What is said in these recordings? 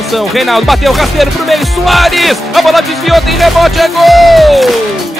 marcação. Reinaldo bateu rasteiro pro meio. Soares. A bola desviou, tem rebote, é! Gol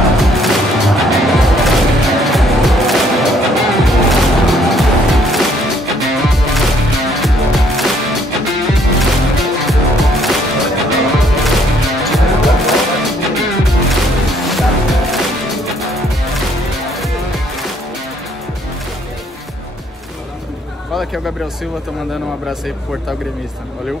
Fala, aqui é o Gabriel Silva, tô mandando um abraço aí pro Portal Gremista. Valeu!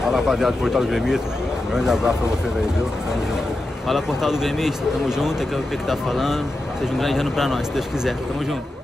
Fala rapaziada do Portal do Gremista, um grande abraço pra vocês aí, viu? Tamo junto. Fala Portal do Gremista, tamo junto, aqui é o que tá falando. Seja um grande ano pra nós, se Deus quiser. Tamo junto.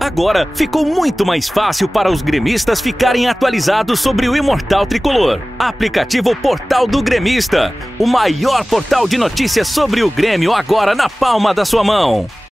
Agora ficou muito mais fácil para os gremistas ficarem atualizados sobre o Imortal Tricolor. Aplicativo Portal do Gremista, o maior portal de notícias sobre o Grêmio agora na palma da sua mão.